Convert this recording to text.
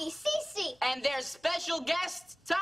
Rocky, Cece. And their special guest, Ty.